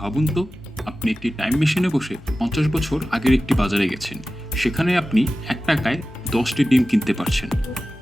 ভাবুন তো, আপনি একটি টাইম মেশিনে বসে পঞ্চাশ বছর আগের একটি বাজারে গেছেন। সেখানে আপনি এক টাকায় দশটি ডিম কিনতে পারছেন।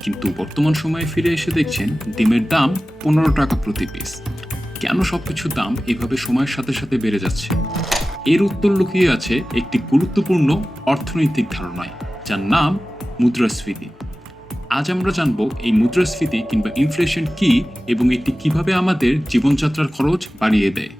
কিন্তু বর্তমান সময়ে ফিরে এসে দেখছেন ডিমের দাম পনেরো টাকা প্রতি পিস কেন সব কিছুর দাম এভাবে সময়ের সাথে সাথে বেড়ে যাচ্ছে? এর উত্তর লুকিয়ে আছে একটি গুরুত্বপূর্ণ অর্থনৈতিক ধারণায় যার নাম মুদ্রাস্ফীতি। আজ আমরা জানব এই মুদ্রাস্ফীতি কিংবা ইনফ্লেশন কি এবং এটি কীভাবে আমাদের জীবনযাত্রার খরচ বাড়িয়ে দেয়।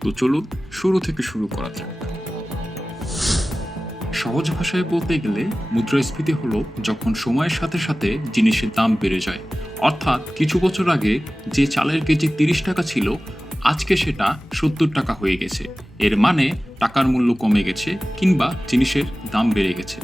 তো চলুন শুরু থেকে শুরু করা যাক। সহজ ভাষায় বলতে গেলে মুদ্রাস্ফীতি হলো যখন সময়ের সাথে সাথে জিনিসের দাম বেড়ে যায়। অর্থাৎ কিছু বছর আগে যে চালের কেজি তিরিশ টাকা ছিল, আজকে সেটা সত্তর টাকা হয়ে গেছে। এর মানে টাকার মূল্য কমে গেছে কিংবা জিনিসের দাম বেড়ে গেছে।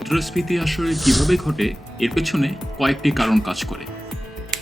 মুদ্রাস্ফীতি আসলে কীভাবে ঘটে? এর পেছনে কয়েকটি কারণ কাজ করে।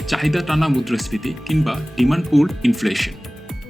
চাহিদা টানা মুদ্রাস্ফীতি কিংবা ডিমান্ড পুল ইনফ্লেশন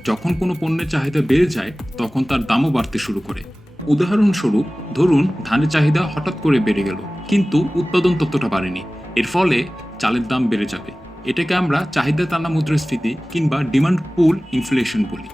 যখন কোনো পণ্যের চাহিদা বেড়ে যায়, তখন তার দামও বাড়তে শুরু করে। উদাহরণস্বরূপ, ধরুন, ধানের চাহিদা হঠাৎ করে বেড়ে গেল, কিন্তু উৎপাদন ততটা বাড়েনি। এর ফলে চালের দাম বেড়ে যাবে। এটাকে আমরা চাহিদা টানা মুদ্রাস্ফীতি কিংবা ডিমান্ড পুল ইনফ্লেশন বলি।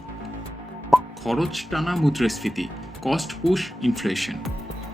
খরচ টানা মুদ্রাস্ফীতি, কস্ট পুশ ইনফ্লেশন।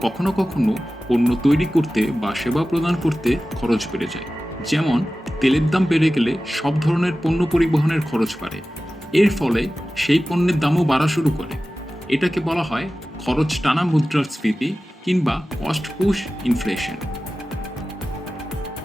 কখনো কখনো পণ্য তৈরি করতে বা সেবা প্রদান করতে খরচ বেড়ে যায়। যেমন, তেলের দাম বেড়ে গেলে সব ধরনের পণ্য পরিবহনের খরচ বাড়ে। এর ফলে সেই পণ্যের দামও বাড়া শুরু করে। এটাকে বলা হয় খরচ টানা মুদ্রাস্ফীতি কিংবা cost push inflation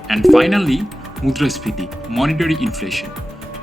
and finally মুদ্রাস্ফীতি মনিটারি ইনফ্লেশন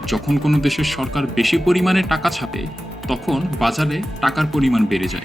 যখন কোনো দেশের সরকার বেশি পরিমাণে টাকা ছাপে, তখন বাজারে টাকার পরিমাণ বেড়ে যায়।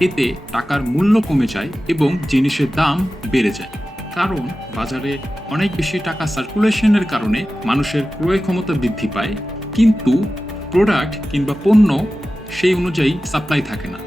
এতে টাকার মূল্য কমে যায় এবং জিনিসের দাম বেড়ে যায়। কারণ বাজারে অনেক বেশি টাকা সার্কুলেশনের কারণে মানুষের ক্রয় ক্ষমতা বৃদ্ধি পায়। কিন্তু প্রোডাক্ট কিংবা পণ্য সেই অনুযায়ী সাপ্লাই থাকে না।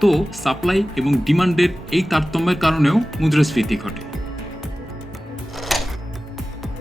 তো সাপ্লাই এবং ডিমান্ডের এই তারতম্যের কারণেও মুদ্রাস্ফীতি ঘটে।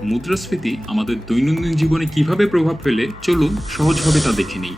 মুদ্রাস্ফীতি আমাদের দৈনন্দিন জীবনে কীভাবে প্রভাব ফেলে চলুন সহজভাবে তা দেখে নিই।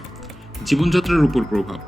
জীবনযাত্রার উপর প্রভাব।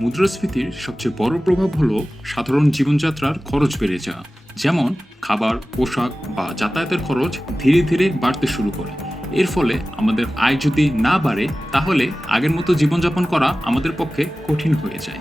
মুদ্রাস্ফীতির সবচেয়ে বড় প্রভাব হলো সাধারণ জীবনযাত্রার খরচ বেড়ে যাওয়া। যেমন খাবার, পোশাক বা যাতায়াতের খরচ ধীরে ধীরে বাড়তে শুরু করে। এর ফলে আমাদের আয় যদি না বাড়ে, তাহলে আগের মতো জীবনযাপন করা আমাদের পক্ষে কঠিন হয়ে যায়।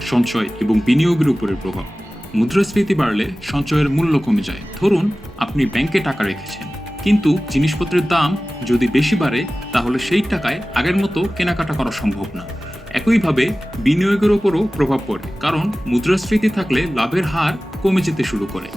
সঞ্চয় এবং বিনিয়োগের উপরের প্রভাব। মুদ্রাস্ফীতি বাড়লে সঞ্চয়ের মূল্য কমে যায়। ধরুন, আপনি ব্যাংকে টাকা রেখেছেন। কিন্তু জিনিসপত্রের দাম যদি বেশি বাড়ে, তাহলে সেই টাকায় আগের মতো কেনাকাটা করা সম্ভব না। একইভাবে বিনিয়োগের ওপরও প্রভাব পড়ে, কারণ মুদ্রাস্ফীতি থাকলে লাভের হার কমে যেতে শুরু করে।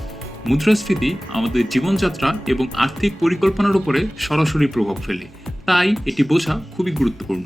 মুদ্রাস্ফীতি, আমাদের জীবনযাত্রা এবং আর্থিক পরিকল্পনার উপরে সরাসরি প্রভাব ফেলে। তাই এটি বোঝা খুবই গুরুত্বপূর্ণ।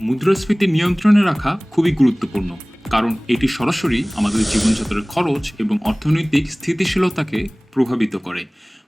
মুদ্রাস্ফীতি নিয়ন্ত্রণে রাখা খুবই গুরুত্বপূর্ণ, কারণ এটি সরাসরি আমাদের জীবনযাত্রার খরচ এবং অর্থনৈতিক স্থিতিশীলতাকে প্রভাবিত করে।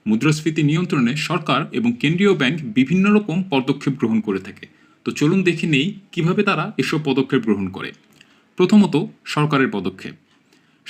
মুদ্রাস্ফীতি নিয়ন্ত্রণে সরকার এবং কেন্দ্রীয় ব্যাংক বিভিন্ন রকম পদক্ষেপ গ্রহণ করে থাকে। তো চলুন দেখে নেই কীভাবে তারা এসব পদক্ষেপ গ্রহণ করে। প্রথমত, সরকারের পদক্ষেপ।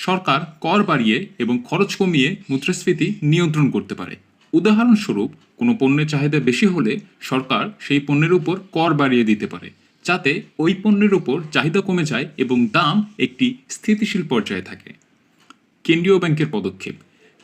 সরকার কর বাড়িয়ে এবং খরচ কমিয়ে মুদ্রাস্ফীতি নিয়ন্ত্রণ করতে পারে। উদাহরণস্বরূপ, কোনো পণ্যের চাহিদা বেশি হলে সরকার সেই পণ্যের উপর কর বাড়িয়ে দিতে পারে, যাতে ওই পণ্যের উপর চাহিদা কমে যায় এবং দাম একটি স্থিতিশীল পর্যায়ে থাকে। কেন্দ্রীয় ব্যাংকের পদক্ষেপ,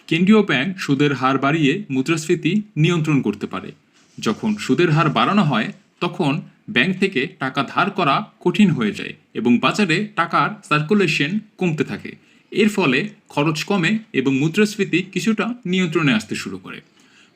কেন্দ্রীয় ব্যাংক সুদের হার বাড়িয়ে মুদ্রাস্ফীতি নিয়ন্ত্রণ করতে পারে। যখন সুদের হার বাড়ানো হয়, তখন ব্যাংক থেকে টাকা ধার করা কঠিন হয়ে যায় এবং বাজারে টাকার সার্কুলেশন কমতে থাকে। এর ফলে খরচ কমে এবং মুদ্রাস্ফীতি কিছুটা নিয়ন্ত্রণে আসতে শুরু করে।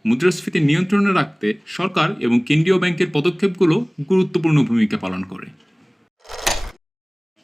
মুদ্রাস্ফীতি নিয়ন্ত্রণে রাখতে সরকার এবং কেন্দ্রীয় ব্যাংকের পদক্ষেপগুলো গুরুত্বপূর্ণ ভূমিকা পালন করে।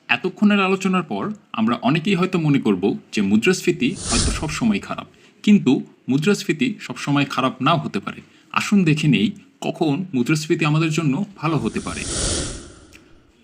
এতক্ষণের আলোচনার পর আমরা অনেকেই হয়তো মনে করব যে মুদ্রাস্ফীতি হয়তো সবসময় খারাপ। কিন্তু মুদ্রাস্ফীতি সবসময় খারাপ নাও হতে পারে। আসুন দেখে নেই কখন মুদ্রাস্ফীতি আমাদের জন্য ভালো হতে পারে।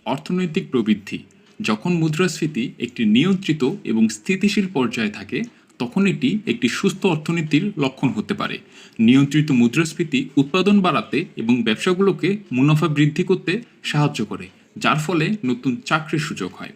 অর্থনৈতিক প্রবৃদ্ধি। যখন মুদ্রাস্ফীতি একটি নিয়ন্ত্রিত এবং স্থিতিশীল পর্যায়ে থাকে, তখন এটি একটি সুস্থ অর্থনীতির লক্ষণ হতে পারে। নিয়ন্ত্রিত মুদ্রাস্ফীতি উৎপাদন বাড়াতে এবং ব্যবসাগুলোকে মুনাফা বৃদ্ধি করতে সাহায্য করে, যার ফলে নতুন চাকরির সুযোগ হয়।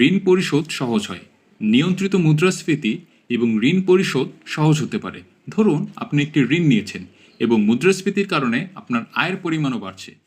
ঋণ পরিশোধ সহজ হয়। নিয়ন্ত্রিত মুদ্রাস্ফীতি এবং ঋণ পরিশোধ সহজ হতে পারে। ধরুন, আপনি একটি ঋণ নিয়েছেন এবং মুদ্রাস্ফীতির কারণে আপনার আয়ের পরিমাণও বাড়ছে।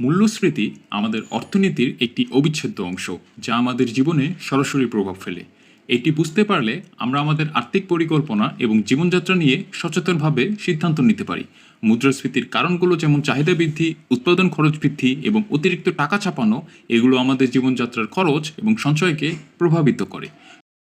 মূল্যস্ফীতি আমাদের অর্থনীতির একটি অবিচ্ছেদ্য অংশ, যা আমাদের জীবনে সরাসরি প্রভাব ফেলে। এটি বুঝতে পারলে আমরা আমাদের আর্থিক পরিকল্পনা এবং জীবনযাত্রা নিয়ে সচেতনভাবে সিদ্ধান্ত নিতে পারি। মুদ্রাস্ফীতির কারণগুলো যেমন চাহিদা বৃদ্ধি, উৎপাদন খরচ বৃদ্ধি এবং অতিরিক্ত টাকা ছাপানো, এগুলো আমাদের জীবনযাত্রার খরচ এবং সঞ্চয়কে প্রভাবিত করে।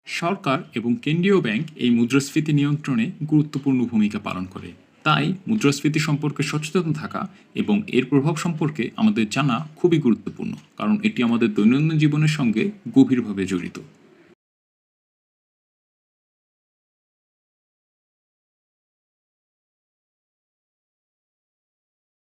সরকার এবং কেন্দ্রীয় ব্যাংক এই মুদ্রাস্ফীতি নিয়ন্ত্রণে গুরুত্বপূর্ণ ভূমিকা পালন করে। তাই মুদ্রাস্ফীতি সম্পর্কে সচেতন থাকা এবং এর প্রভাব সম্পর্কে আমাদের জানা খুবই গুরুত্বপূর্ণ, কারণ এটি আমাদের দৈনন্দিন জীবনের সঙ্গে গভীরভাবে জড়িত।